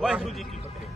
ਵਾਹਿਗੁਰੂ ਜੀ ਕੀ ਫਤਿਹ।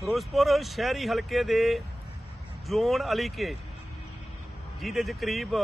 ਫਿਰੋਜ਼ਪੁਰ ਸ਼ਹਿਰੀ ਹਲਕੇ ਦੇ ਜ਼ੋਨ ਅਲੀਕੇ ਜਿਹਦੇ ਚ ਕਰੀਬ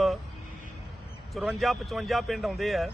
54 55 ਪਿੰਡ ਆਉਂਦੇ ਆ।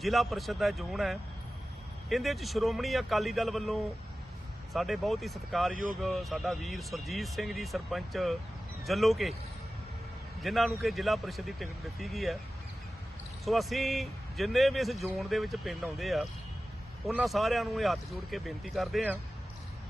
ਜ਼ਿਲ੍ਹਾ ਪਰਿਸ਼ਦ ਦਾ ਜ਼ੋਨ ਹੈ। ਇਹਦੇ ਚ ਸ਼੍ਰੋਮਣੀ ਅਕਾਲੀ ਦਲ ਵੱਲੋਂ ਸਾਡੇ ਬਹੁਤ ਹੀ ਸਤਿਕਾਰਯੋਗ ਸਾਡਾ ਵੀਰ ਸੁਰਜੀਤ ਸਿੰਘ ਜੀ, ਸਰਪੰਚ ਜੱਲੋਕੇ ਜਿਨ੍ਹਾਂ ਨੂੰ ਕਿ ਜ਼ਿਲ੍ਹਾ ਪਰਿਸ਼ਦ ਦੀ ਟਿਕਟ ਦਿੱਤੀ ਗਈ ਹੈ। ਸੋ ਅਸੀਂ ਜਿੰਨੇ ਵੀ ਇਸ ਜ਼ੋਨ ਦੇ ਵਿੱਚ ਪਿੰਡ ਆਉਂਦੇ ਆ ਉਹਨਾਂ ਸਾਰਿਆਂ ਨੂੰ ਇਹ ਹੱਥ ਜੋੜ ਕੇ ਬੇਨਤੀ ਕਰਦੇ ਆ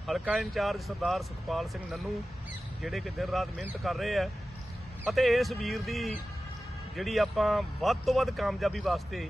ਹਲਕਾ ਇੰਚਾਰਜ ਸਰਦਾਰ ਸੁਖਪਾਲ ਸਿੰਘ ਨੰਨੂ, ਜਿਹੜੇ ਕਿ ਦਿਨ ਰਾਤ ਮਿਹਨਤ ਕਰ ਰਹੇ ਆ, ਅਤੇ ਇਸ ਵੀਰ ਦੀ ਜਿਹੜੀ ਆਪਾਂ ਵੱਧ ਤੋਂ ਵੱਧ ਕਾਮਯਾਬੀ ਵਾਸਤੇ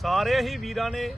ਸਾਰੇ ਹੀ ਵੀਰਾਂ ਨੇ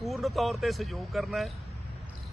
ਪੂਰਨ ਤੌਰ ਤੇ ਸਹਿਯੋਗ ਕਰਨਾ ਹੈ।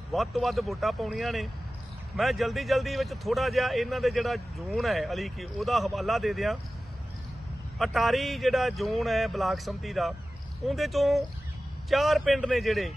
ਵੱਧ ਤੋਂ ਵੱਧ ਵੋਟਾਂ ਪਾਉਣੀਆਂ ਨੇ। ਮੈਂ ਜਲਦੀ ਜਲਦੀ ਵਿੱਚ ਥੋੜਾ ਜਿਹਾ ਇਹਨਾਂ ਦੇ ਜਿਹੜਾ ਜ਼ੋਨ ਹੈ ਅਲੀ ਕੀ, ਉਹਦਾ ਹਵਾਲਾ ਦੇ ਦਿਆਂ। ਅਟਾਰੀ ਜਿਹੜਾ ਜ਼ੋਨ ਹੈ ਬਲਾਕ ਸੰਮਤੀ ਦਾ, ਉਹਦੇ ਚੋਂ ਚਾਰ ਪਿੰਡ ਨੇ ਜਿਹੜੇ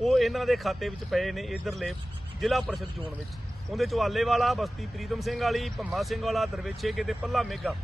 ਉਹ ਇਹਨਾਂ ਦੇ ਖਾਤੇ ਵਿੱਚ ਪਏ ਨੇ ਇਧਰਲੇ ਜ਼ਿਲ੍ਹਾ ਪਰਿਸ਼ਦ ਜ਼ੋਨ ਵਿੱਚ। ਉਹਦੇ ਚੋਂ ਆਲੇਵਾਲਾ ਬਸਤੀ ਪ੍ਰੀਤਮ ਸਿੰਘ ਵਾਲੀ, ਭੰਮਾ ਸਿੰਘ ਵਾਲਾ ਦਰਵੇਛੇ ਕੇ ਤੇ ਪੱਲਾ ਮੇਗਾ।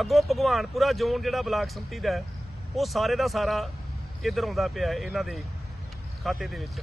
ਅੱਗੋਂ ਭਗਵਾਨਪੁਰਾ ਜ਼ੋਨ ਜਿਹੜਾ ਬਲਾਕ ਸੰਮਤੀ ਦਾ ਉਹ ਸਾਰੇ ਦਾ ਸਾਰਾ ਇਧਰ ਆਉਂਦਾ ਪਿਆ ਇਹਨਾਂ ਦੇ ਖਾਤੇ ਦੇ ਵਿੱਚ।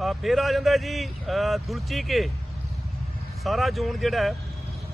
ਆ, ਫੇਰ ਆ ਜਾਂਦਾ ਜੀ ਦੁਲਚੀ ਕੇ। ਸਾਰਾ ਜ਼ੋਨ ਜਿਹੜਾ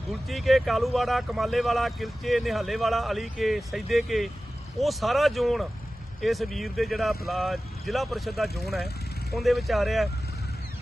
ਦੁਲਚੀ ਕੇ, ਕਾਲੂਵਾੜਾ ਕਮਾਲੇ ਵਾਲਾ ਕਿਲਚੇ ਨਿਹਾਲੇ ਵਾਲਾ ਅਲੀ ਕੇ ਸੈਦੇ ਕੇ, ਉਹ ਸਾਰਾ ਜ਼ੋਨ ਇਸ ਵੀਰ ਦੇ ਜਿਹੜਾ ਬਲਾ- ਜ਼ਿਲ੍ਹਾ ਪਰਿਸ਼ਦ ਦਾ ਜ਼ੋਨ ਹੈ, ਉਹਦੇ ਵਿੱਚ ਆ ਰਿਹਾ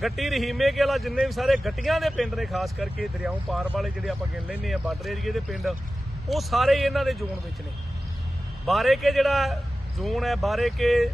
ਗੱਟੀ ਰਹੀਮੇ ਕੇ ਵਾਲਾ ਜਿੰਨੇ ਵੀ ਸਾਰੇ ਗੱਟੀਆਂ ਦੇ ਪਿੰਡ ਨੇ, ਖਾਸ ਕਰਕੇ ਦਰਿਆਓਂ ਪਾਰ ਵਾਲੇ ਜਿਹੜੇ ਆਪਾਂ ਗਿਣ ਲੈਨੇ ਆ ਬਾਰਡਰ ਏਰੀਏ ਦੇ ਪਿੰਡ, ਉਹ ਸਾਰੇ ਹੀ ਇਹਨਾਂ ਦੇ ਜ਼ੋਨ ਵਿੱਚ ਨੇ। ਬਾਰੇ ਕੇ ਜਿਹੜਾ ਜ਼ੋਨ ਹੈ ਬਾਰੇ ਕੇ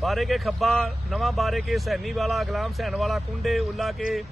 ਬਾਰੇ ਕੇ ਖੱਬਾ, ਨਵਾਂ ਬਾਰੇ ਕੇ ਸੈਣੀ ਵਾਲਾ ਗੁਲਾਮ ਸੈਣ ਵਾਲਾ, ਕੁੰਡੇ ਉੱਲਾ ਕੇ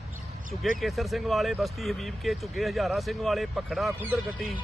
ਝੁੱਗੇ ਕੇਸਰ ਸਿੰਘ ਵਾਲੇ, ਬਸਤੀ ਹਬੀਬ ਕੇ, ਝੁੱਗੇ ਹਜ਼ਾਰਾ ਸਿੰਘ ਵਾਲੇ, ਪਖੜਾ, ਖੁੰਦਰ ਗੱਟੀ,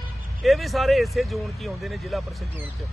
ਇਹ ਵੀ ਸਾਰੇ ਇਸੇ ਜ਼ੋਨ 'ਚ ਹੀ ਆਉਂਦੇ ਨੇ, ਜ਼ਿਲ੍ਹਾ ਪਰਿਸ਼ਦ ਜ਼ੋਨ 'ਚ।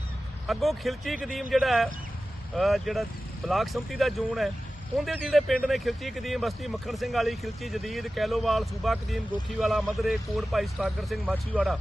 ਅੱਗੋਂ ਖਿਲਚੀ ਕਦੀਮ ਜਿਹੜਾ ਹੈ ਜਿਹੜਾ ਬਲਾਕ ਸੰਮਤੀ ਦਾ ਜ਼ੋਨ ਹੈ, ਉਹਦੇ ਜਿਹੜੇ ਪਿੰਡ ਨੇ ਖਿਲਚੀ ਕਦੀਮ, ਬਸਤੀ ਮੱਖਣ ਸਿੰਘ ਵਾਲੀ, ਖਿਲਚੀ ਜਦੀਦ, ਕੈਲੋਵਾਲ, ਸੂਬਾ ਕਦੀਮ, ਗੋਖੀਵਾਲਾ, ਮਦਰੇ, ਕੋਟ ਭਾਈ ਸਤਾਗਰ ਸਿੰਘ ਮਾਛੀਵਾੜਾ,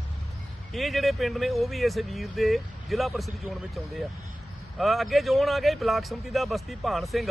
ਇਹ ਜਿਹੜੇ ਪਿੰਡ ਨੇ, ਉਹ ਵੀ ਇਸ ਵੀਰ ਦੇ ਜ਼ਿਲ੍ਹਾ ਪਰਿਸ਼ਦ ਜ਼ੋਨ ਵਿੱਚ ਆਉਂਦੇ ਆ। ਅੱਗੇ ਜ਼ੋਨ ਆ ਗਿਆ ਬਲਾਕ ਸੰਮਤੀ ਦਾ ਬਸਤੀ ਭਾਨ ਸਿੰਘ।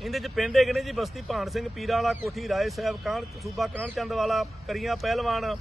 ਇਹਦੇ ਚ ਪਿੰਡ ਹੈਗੇ ਨੇ ਜੀ, ਬਸਤੀ ਭਾਨ ਸਿੰਘ ਪੀਰਾਂ ਵਾਲਾ ਕੋਠੀ, ਰਾਏ ਸਾਹਿਬ, ਕਾਹਨ, ਸੂਬਾ ਕਾਹਨ ਚੰਦ ਵਾਲਾ, ਕਰੀਆਂ ਪਹਿਲਵਾਨ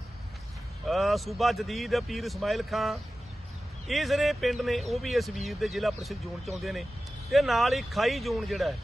ਸੂਬਾ ਜਦੀਦ, ਪੀਰ ਇਸਮਾਇਲ ਖਾਂ ਇਹ ਜਿਹੜੇ ਪਿੰਡ ਨੇ, ਉਹ ਵੀ ਇਸ ਵੀਰ ਦੇ ਜ਼ਿਲ੍ਹਾ ਪਰਿਸ਼ਦ ਜ਼ੋਨ ਚ ਆਉਂਦੇ ਨੇ। ਤੇ ਨਾਲ ਹੀ ਖਾਈ ਜ਼ੋਨ ਜਿਹੜਾ ਹੈ,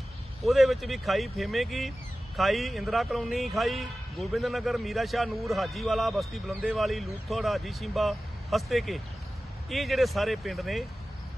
ਉਹਦੇ ਵਿੱਚ ਵੀ ਖਾਈ ਫੇਮੇਗੀ। ਖਾਈ ਇੰਦਰਾ ਕਲੋਨੀ, ਖਾਈ ਗੋਬਿੰਦ ਨਗਰ, ਮੀਰਾ ਸ਼ਾਹ ਨੂਰ, ਹਾਜੀਵਾਲਾ, ਬਸਤੀ ਬਲੰਦੇ ਵਾਲੀ ਲੂਥੋੜ, ਹਾਜੀ ਸ਼ਿੰਬਾ, ਹਸਤੇ ਕੇ। ਇਹ ਜਿਹੜੇ ਸਾਰੇ ਪਿੰਡ ਨੇ,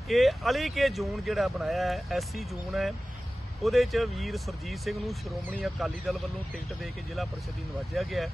ਇਹ ਅਲੀ ਕੇ ਜ਼ੋਨ ਜਿਹੜਾ ਬਣਾਇਆ ਹੈ, ਐਸਸੀ ਜ਼ੋਨ ਹੈ। ਉਹਦੇ ਚ ਵੀਰ ਸੁਰਜੀਤ ਸਿੰਘ ਨੂੰ ਸ਼੍ਰੋਮਣੀ ਅਕਾਲੀ ਦਲ ਵੱਲੋਂ ਟਿਕਟ ਦੇ ਕੇ ਜ਼ਿਲ੍ਹਾ ਪਰਿਸ਼ਦ ਦੀ ਨਵਾਜਿਆ ਗਿਆ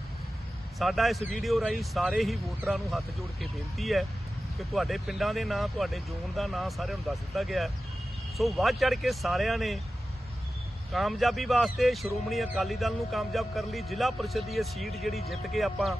ਸਾਡਾ ਇਸ ਵੀਡੀਓ ਰਾਹੀਂ ਸਾਰੇ ਹੀ ਵੋਟਰਾਂ ਨੂੰ ਹੱਥ ਜੋੜ ਕੇ ਬੇਨਤੀ ਹੈ ਕਿ ਤੁਹਾਡੇ ਪਿੰਡਾਂ ਦੇ ਨਾਂ, ਤੁਹਾਡੇ ਜ਼ੋਨ ਦਾ ਨਾਂ ਸਾਰਿਆਂ ਨੂੰ ਦੱਸ ਦਿੱਤਾ ਗਿਆ ਸੋ ਵੱਧ ਚੜ ਕੇ ਸਾਰਿਆਂ ਨੇ ਕਾਮਯਾਬੀ ਵਾਸਤੇ ਸ਼੍ਰੋਮਣੀ ਅਕਾਲੀ ਦਲ ਨੂੰ ਕਾਮਯਾਬ ਕਰਨ ਲਈ ਜ਼ਿਲ੍ਹਾ ਪਰਿਸ਼ਦ ਦੀ ਇਹ ਸੀਟ ਜਿਹੜੀ ਜਿੱਤ ਕੇ ਆਪਾਂ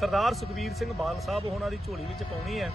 ਸਰਦਾਰ ਸੁਖਬੀਰ ਸਿੰਘ ਬਾਦਲ ਸਾਹਿਬ ਉਹਨਾਂ ਦੀ ਝੋਲੀ ਵਿੱਚ ਪਾਉਣੀ ਹੈ।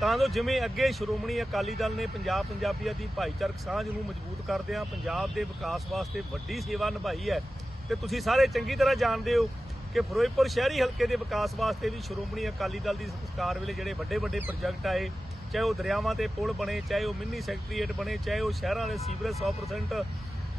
ਤਾਂ ਜੋ ਜਿਵੇਂ ਅੱਗੇ ਸ਼੍ਰੋਮਣੀ ਅਕਾਲੀ ਦਲ ਨੇ ਪੰਜਾਬ ਪੰਜਾਬੀਆਂ ਦੀ ਭਾਈਚਾਰਕ ਸਾਂਝ ਨੂੰ ਮਜ਼ਬੂਤ ਕਰਦਿਆਂ ਪੰਜਾਬ ਦੇ ਵਿਕਾਸ ਵਾਸਤੇ ਵੱਡੀ ਸੇਵਾ ਨਿਭਾਈ ਹੈ, ਤੇ ਤੁਸੀਂ ਸਾਰੇ ਚੰਗੀ ਤਰ੍ਹਾਂ ਜਾਣਦੇ ਹੋ ਕਿ ਫਿਰੋਜ਼ਪੁਰ ਸ਼ਹਿਰੀ ਹਲਕੇ ਦੇ ਵਿਕਾਸ ਵਾਸਤੇ ਵੀ ਸ਼੍ਰੋਮਣੀ ਅਕਾਲੀ ਦਲ ਦੀ ਸਰਕਾਰ ਵੇਲੇ ਜਿਹੜੇ ਵੱਡੇ ਵੱਡੇ ਪ੍ਰੋਜੈਕਟ ਆਏ, ਚਾਹੇ ਉਹ ਦਰਿਆਵਾਂ ਤੇ ਪੁਲ ਬਣੇ, ਚਾਹੇ ਉਹ ਮਿੰਨੀ ਸੈਕਟਰੀਏਟ ਬਣੇ, ਚਾਹੇ ਉਹ ਸ਼ਹਿਰਾਂ ਦੇ ਸੀਵਰੇਜ 100%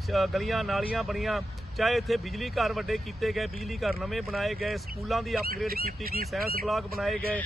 ਸ਼- ਗਲੀਆਂ, ਨਾਲੀਆਂ ਬਣੀਆਂ, ਚਾਹੇ ਇੱਥੇ ਬਿਜਲੀ ਘਰ ਵੱਡੇ ਕੀਤੇ ਗਏ, ਬਿਜਲੀ ਘਰ ਨਵੇਂ ਬਣਾਏ ਗਏ, ਸਕੂਲਾਂ ਦੀ ਅਪਗ੍ਰੇਡ ਕੀਤੀ ਗਈ, ਸਾਇੰਸ ਬਲਾਕ ਬਣਾਏ ਗਏ।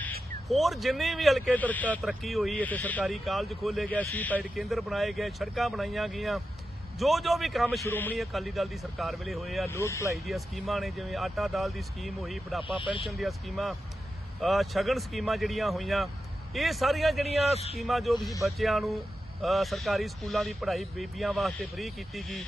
ਹੋਰ ਜਿੰਨੇ ਵੀ ਹਲਕੇ ਤਰੱਕ- ਤਰੱਕੀ ਹੋਈ, ਇੱਥੇ ਸਰਕਾਰੀ ਕਾਲਜ ਖੋਲੇ ਗਏ ਸੀ ਪਾਈਡ ਕੇਂਦਰ ਬਣਾਏ ਗਏ, ਸੜਕਾਂ ਬਣਾਈਆਂ ਗਈਆਂ ਜੋ ਜੋ ਵੀ ਕੰਮ ਸ਼੍ਰੋਮਣੀ ਅਕਾਲੀ ਦਲ ਦੀ ਸਰਕਾਰ ਵੇਲੇ ਹੋਏ ਆ ਲੋਕ ਭਲਾਈ ਦੀਆਂ ਸਕੀਮਾਂ ਨੇ ਜਿਵੇਂ ਆਟਾ ਦਾਲ ਦੀ ਸਕੀਮ ਹੋਈ ਬੁਢਾਪਾ ਪੈਨਸ਼ਨ ਦੀਆਂ ਸਕੀਮਾਂ ਅ, ਸ਼ਗਨ ਸਕੀਮਾਂ ਜਿਹੜੀਆਂ ਹੋਈਆਂ ਇਹ ਸਾਰੀਆਂ ਜਿਹੜੀਆਂ ਸਕੀਮਾਂ ਜੋ ਵੀ ਬੱਚਿਆਂ ਨੂੰ ਸਰਕਾਰੀ ਸਕੂਲਾਂ ਦੀ ਪੜ੍ਹਾਈ ਬੀਬੀਆਂ ਵਾਸਤੇ ਫ੍ਰੀ ਕੀਤੀ ਗਈ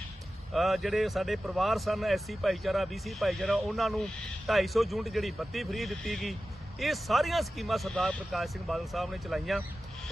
ਜਿਹੜੇ ਸਾਡੇ ਪਰਿਵਾਰ ਸਨ ਐਸਸੀ ਭਾਈਚਾਰਾ ਬੀਸੀ ਭਾਈਚਾਰਾ ਉਹਨਾਂ ਨੂੰ 250 ਯੂਨਿਟ ਜਿਹੜੀ ਬੱਤੀ ਫ੍ਰੀ ਦਿੱਤੀ ਗਈ। ਇਹ ਸਾਰੀਆਂ ਸਕੀਮਾਂ ਸਰਦਾਰ ਪ੍ਰਕਾਸ਼ ਸਿੰਘ ਬਾਦਲ ਸਾਹਿਬ ਨੇ ਚਲਾਈਆਂ।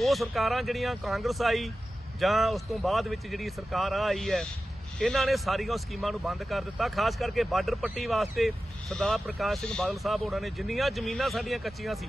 ਉਹ ਸਰਕਾਰਾਂ ਜਿਹੜੀਆਂ ਕਾਂਗਰਸ ਆਈ ਜਾਂ ਉਸ ਤੋਂ ਬਾਅਦ ਵਿੱਚ ਜਿਹੜੀ ਸਰਕਾਰ ਆ ਆਈ ਹੈ, ਇਹਨਾਂ ਨੇ ਸਾਰੀਆਂ ਸਕੀਮਾਂ ਨੂੰ ਬੰਦ ਕਰ ਦਿੱਤਾ। ਖਾਸ ਕਰਕੇ ਬਾਰਡਰ ਪੱਟੀ ਵਾਸਤੇ ਸਰਦਾਰ ਪ੍ਰਕਾਸ਼ ਸਿੰਘ ਬਾਦਲ ਸਾਹਿਬ ਹੋਰਾਂ ਨੇ ਜਿੰਨੀਆਂ ਜ਼ਮੀਨਾਂ ਸਾਡੀਆਂ ਕੱਚੀਆਂ ਸੀ,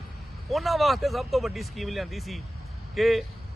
ਉਹਨਾਂ ਵਾਸਤੇ ਸਭ ਤੋਂ ਵੱਡੀ ਸਕੀਮ ਲਿਆਂਦੀ ਸੀ ਕਿ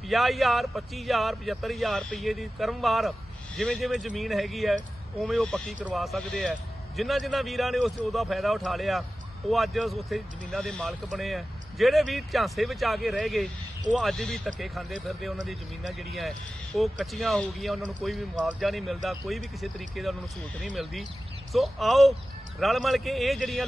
50000 25000 75000 ਰੁਪਏ ਦੀ ਕਰਮਵਾਰ ਜਿਵੇਂ ਜਿਵੇਂ ਜ਼ਮੀਨ ਹੈਗੀ ਹੈ, ਉਵੇਂ ਉਹ ਪੱਕੀ ਕਰਵਾ ਸਕਦੇ ਆ ਜਿਨ੍ਹਾਂ ਜਿਨ੍ਹਾਂ ਵੀਰਾਂ ਨੇ ਉਸ ਉਹਦਾ ਫਾਇਦਾ ਉਠਾ ਲਿਆ, ਉਹ ਅੱਜ ਉੱਥੇ ਜ਼ਮੀਨਾਂ ਦੇ ਮਾਲਕ ਬਣੇ ਆ ਜਿਹੜੇ ਵੀ ਝਾਂਸੇ ਵਿੱਚ ਆ ਕੇ ਰਹਿ ਗਏ ਉਹ ਅੱਜ ਵੀ ਧੱਕੇ ਖਾਂਦੇ ਫਿਰਦੇ ਉਹਨਾਂ ਦੀ ਜ਼ਮੀਨਾਂ ਜਿਹੜੀਆਂ ਹੈ, ਉਹ ਕੱਚੀਆਂ ਹੋ ਗਈਆਂ, ਉਹਨਾਂ ਨੂੰ ਕੋਈ ਵੀ ਮੁਆਵਜ਼ਾ ਨਹੀਂ ਮਿਲਦਾ, ਕੋਈ ਵੀ ਕਿਸੇ ਤਰੀਕੇ ਦਾ ਉਹਨਾਂ ਨੂੰ ਸਹੂਲਤ ਨਹੀਂ ਮਿਲਦੀ। ਸੋ ਆਓ, ਰਲ ਮਿਲ ਕੇ ਇਹ ਜਿਹੜੀਆਂ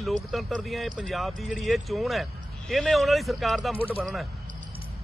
ਲੋਕਤੰਤਰ ਦੀਆਂ ਇਹ ਪੰਜਾਬ ਦੀ ਜਿਹੜੀ ਇਹ ਚੋਣ ਹੈ, ਇਹਨੇ ਆਉਣ ਵਾਲੀ ਸਰਕਾਰ ਦਾ ਮੁੱਢ ਬਣਨਾ ਹੈ।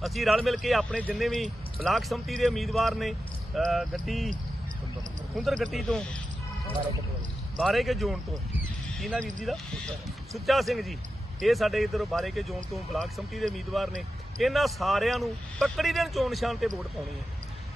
ਅਸੀਂ ਰਲ ਮਿਲ ਕੇ ਆਪਣੇ ਜਿੰਨੇ ਵੀ ਬਲਾਕ ਸੰਮਤੀ ਦੇ ਉਮੀਦਵਾਰ ਨੇ ਅਹ ਗੱਡੀ ਹੁੰਦਰ ਗੱਟੀ ਤੋਂ ਬਾਰੇ ਕੇ ਜ਼ੋਨ ਤੋਂ, ਕੀ ਨਾ ਵੀਰ ਜੀ ਦਾ? ਸੁੱਚਾ ਸਿੰਘ ਜੀ। ਇਹ ਸਾਡੇ ਇਧਰ ਬਾਰੇ ਕੇ ਜ਼ੋਨ ਤੋਂ ਬਲਾਕ ਸੰਮਤੀ ਦੇ ਉਮੀਦਵਾਰ ਨੇ। ਇਹਨਾਂ ਸਾਰਿਆਂ ਨੂੰ ਤੱਕੜੀ ਦੇ ਚੋਣ ਨਿਸ਼ਾਨ ਤੇ ਵੋਟ ਪਾਉਣੀ ਹੈ।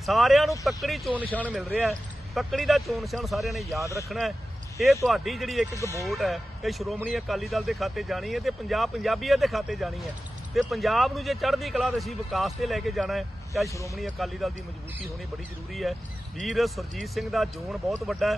ਸਾਰਿਆਂ ਨੂੰ ਤੱਕੜੀ ਚੋਣ ਨਿਸ਼ਾਨ ਮਿਲ ਰਿਹਾ ਹੈ। ਤੱਕੜੀ ਦਾ ਚੋਣ ਨਿਸ਼ਾਨ ਸਾਰਿਆਂ ਨੇ ਯਾਦ ਰੱਖਣਾ ਹੈ। ਇਹ ਤੁਹਾਡੀ ਜਿਹੜੀ ਇੱਕ ਇੱਕ ਵੋਟ ਹੈ, ਇਹ ਸ਼੍ਰੋਮਣੀ ਅਕਾਲੀ ਦਲ ਦੇ ਖਾਤੇ ਜਾਣੀ ਹੈ ਤੇ ਪੰਜਾਬ ਪੰਜਾਬੀਅਤ ਦੇ ਖਾਤੇ ਜਾਣੀ ਹੈ। ਤੇ ਪੰਜਾਬ ਨੂੰ ਜੇ ਚੜ੍ਹਦੀ ਕਲਾ ਤੇ ਅਸੀਂ ਵਿਕਾਸ ਤੇ ਲੈ ਕੇ ਜਾਣਾ ਹੈ, ਤਾਂ ਸ਼੍ਰੋਮਣੀ ਅਕਾਲੀ ਦਲ ਦੀ ਮਜ਼ਬੂਤੀ ਹੋਣੀ ਬੜੀ ਜ਼ਰੂਰੀ ਹੈ। ਵੀਰ ਸੁਰਜੀਤ ਸਿੰਘ ਦਾ ਜ਼ੋਨ ਬਹੁਤ ਵੱਡਾ ਹੈ।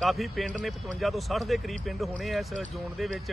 ਕਾਫੀ ਪਿੰਡ ਨੇ 55 ਤੋਂ 60 ਦੇ ਕਰੀਬ ਪਿੰਡ ਹੋਣੇ ਆ ਇਸ ਜ਼ੋਨ ਦੇ ਵਿੱਚ।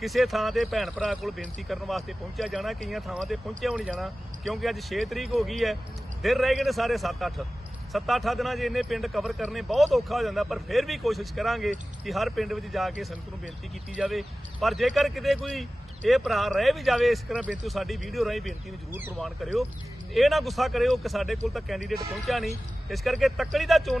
ਕਿਸੇ ਥਾਂ ਤੇ ਭੈਣ ਭਰਾ ਕੋਲ ਬੇਨਤੀ ਕਰਨ ਵਾਸਤੇ ਪਹੁੰਚਿਆ ਜਾਣਾ, ਕਈਆਂ ਥਾਵਾਂ ਤੇ ਪਹੁੰਚਿਆ ਹੋਣੀ ਜਾਣਾ, ਕਿਉਂਕਿ ਅੱਜ 6 ਤਰੀਕ ਹੋ ਗਈ ਹੈ, ਦਿਨ ਰਹਿ ਗਏ ਨੇ ਸਾਰੇ 7-8 7-8 ਦਿਨਾਂ 'ਚ ਇੰਨੇ ਪਿੰਡ ਕਵਰ ਕਰਨੇ ਬਹੁਤ ਔਖਾ ਹੋ ਜਾਂਦਾ, ਪਰ ਫਿਰ ਵੀ ਕੋਸ਼ਿਸ਼ ਕਰਾਂਗੇ ਕਿ ਹਰ ਪਿੰਡ ਵਿੱਚ ਜਾ ਕੇ ਸੰਗਤ ਨੂੰ ਬੇਨਤੀ ਕੀਤੀ ਜਾਵੇ। ਪਰ ਜੇਕਰ ਕਿਤੇ ਕੋਈ ਇਹ ਭਰਾ ਰਹਿ ਵੀ ਜਾਵੇ, ਇਸ ਤਰ੍ਹਾਂ ਬੇਨਤੀ ਸਾਡੀ ਵੀਡੀਓ ਰਾਹੀਂ ਬੇਨਤੀ ਨੂੰ ਜ਼ਰੂਰ ਪ੍ਰਵਾਨ ਕਰਿਓ। ਇਹ ਨਾ ਗੁੱਸਾ ਕਰਿਓ ਕਿ ਸਾਡੇ ਕੋਲ ਤਾਂ ਕੈਂਡੀਡੇਟ ਪਹੁੰਚਿਆ ਨਹੀਂ। ਇਸ ਕਰਕੇ ਤੱਕੜੀ ਦਾ ਚੋਣ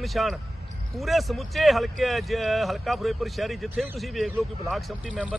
ਨਿਸ਼ਾਨ ਪੂਰੇ ਸਮੁੱਚੇ ਹਲਕੇ, ਜ- ਹਲਕਾ ਫਿਰੋਜ਼ਪੁਰ ਸ਼ਹਿਰੀ, ਜਿੱਥੇ ਵੀ ਤੁਸੀਂ ਵੇਖ ਲਓ ਕਿ ਬਲਾਕ ਸੰਮਤੀ ਮੈਂਬਰ